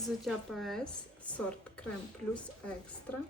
Взуття ПС, сорт крем плюс екстра.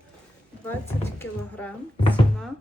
20 кг, ціна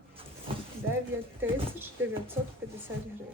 9950 гривень.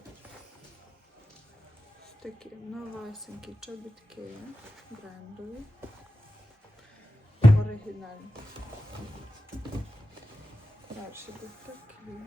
Такі новесенькі чобітки брендові. Оригінальні. Далі такі.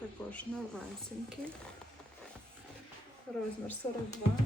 Також новесенькі. Розмір 42.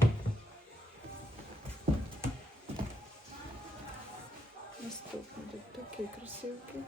Тут такі красивки.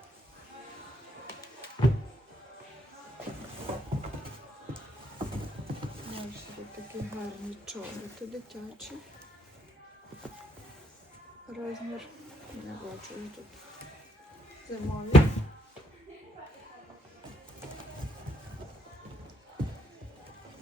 Далі такі гарні чоботи дитячі. Розмір не бачу тут зимові.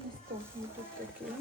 Наступні тут такі.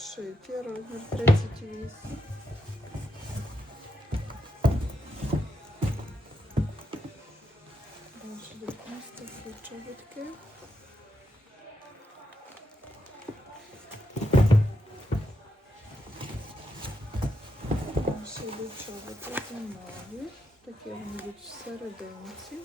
Підшиті, розмір 38. Далі такі чобітки. Наші йдуть чоботи зимові. Такі вони йдуть всерединці.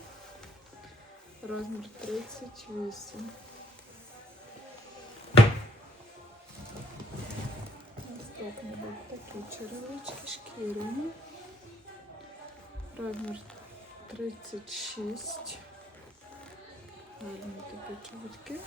Розмір 38. Будуть такі черевички шкіряні. Розмір 36. Гарні такі чобітки.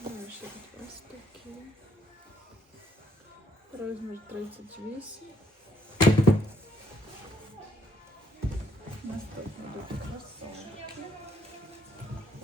Далі тут ось такі. Розмір 38. Наступні будуть кросовки.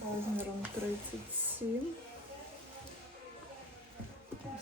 Розміром 37.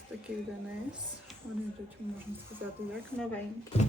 Ось такий Денис. Вони йдуть, можна сказати, як новенькі.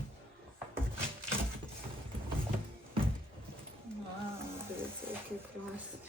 Дивіться, який класний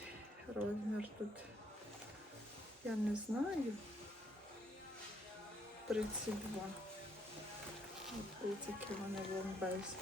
розмір тут. Я не знаю. 32. От дивіться, які вони бомбезні.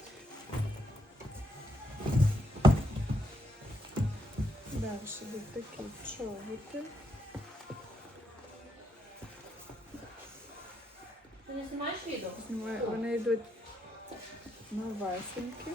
Далі йдуть такі чоботи. Вони йдуть новесенькі.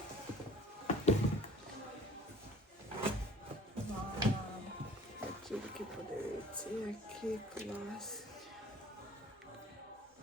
Тільки подивіться, які класні.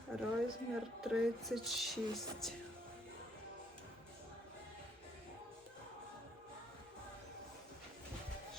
Розмір 36.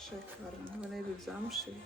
Шикарно. Вони йдуть замшеві.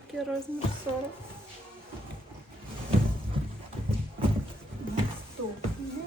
Маленький розмір 40. Наступні.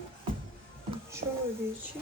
Чоловічі.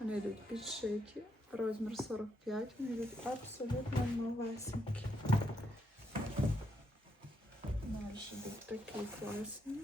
Вони йдуть підшиті. Розмір 45. Вони йдуть абсолютно новесенькі. Далі йдуть такі класні.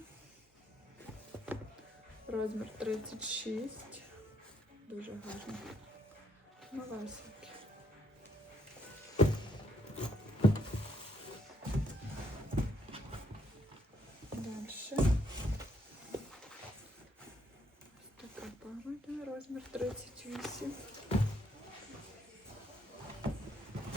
Розмір 36. Дуже гарний. Новесенькі. Дальше. Ось така пара йде, розмір 38.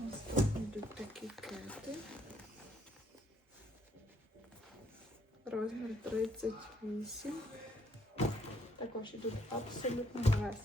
Наступні йдуть такі кети. Розмір 38. Також йдуть абсолютно новесенькі.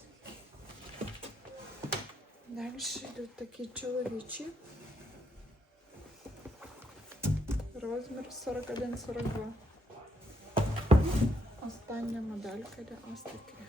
Далі йдуть такі чоловічі. Розмір 41-42. Остання моделька йде ось таких.